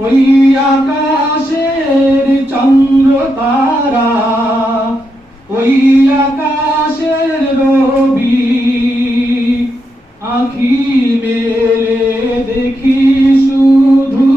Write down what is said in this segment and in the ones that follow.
ওই আকাশের চন্দ্র তারা ওই আকাশের রবি আখি মেলে দেখি শুধু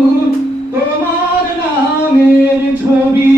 তোমার নামের ছবি।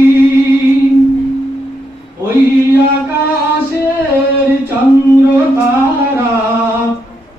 ওই আকাশের চন্দ্র তারা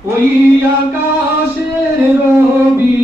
ওই আকাশের রবি।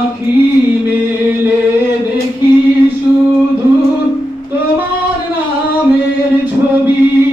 আখি মেলে দেখি শুধু তোমার নামের ছবি।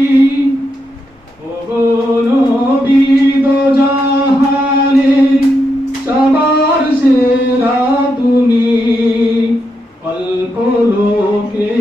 কল্পলোকে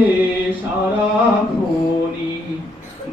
সারাক্ষণি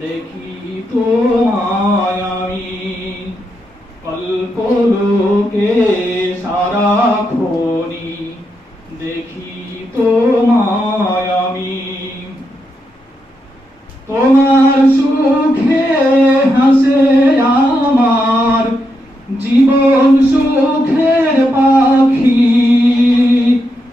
দেখি তোমায় আমি। কল্পলোকে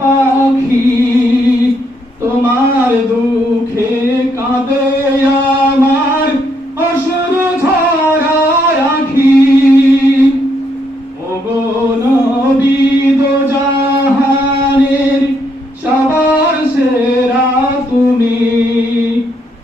পাখি, তোমার দুঃখে কাঁদে আমার অসুর ঝরা রাখি ওগো নবী দো জাহানের সবার সেরা তুমি।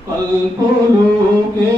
কল্পলোকে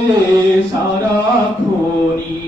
সারাক্ষণি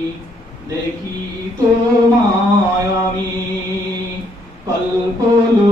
দেখি তোমায় আমি। কল্পলোকে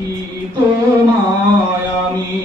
দেখি তোমায় আমি।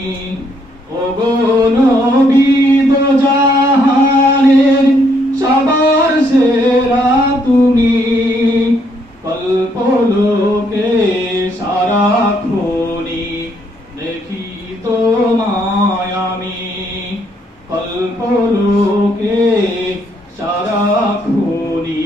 ওগো নবী দো জাহানের সবার সেরা তুমি। কল্পলোকে সারাক্ষণি দেখি তোমায় আমি। কল্পলোকে সারাক্ষণি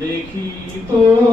দেখি তোমায়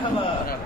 Come on.